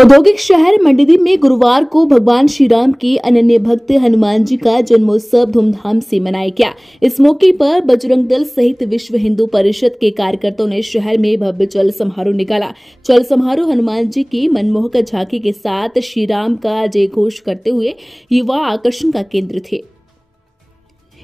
औद्योगिक शहर मंडीदीप में गुरुवार को भगवान श्री राम के अनन्य भक्त हनुमान जी का जन्मोत्सव धूमधाम से मनाया गया। इस मौके पर बजरंग दल सहित विश्व हिंदू परिषद के कार्यकर्ताओं ने शहर में भव्य चल समारोह निकाला। चल समारोह हनुमान जी की मनमोहक झांकी के साथ श्री राम का जय घोष करते हुए युवा आकर्षण का केंद्र थे।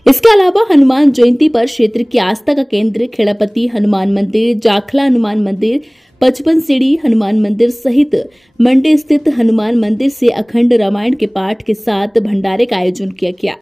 इसके अलावा हनुमान जयंती पर क्षेत्र की आस्था का केंद्र, खेड़ापति हनुमान मंदिर, जाखला हनुमान मंदिर, पचपन सीढ़ी हनुमान मंदिर सहित मंडी स्थित हनुमान मंदिर से अखंड रामायण के पाठ के साथ भंडारे का आयोजन किया गया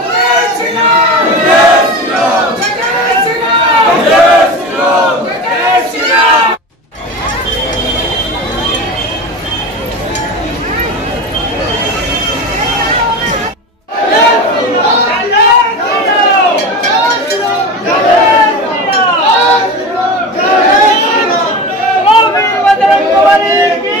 गोविंद बजरंग बली की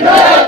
जय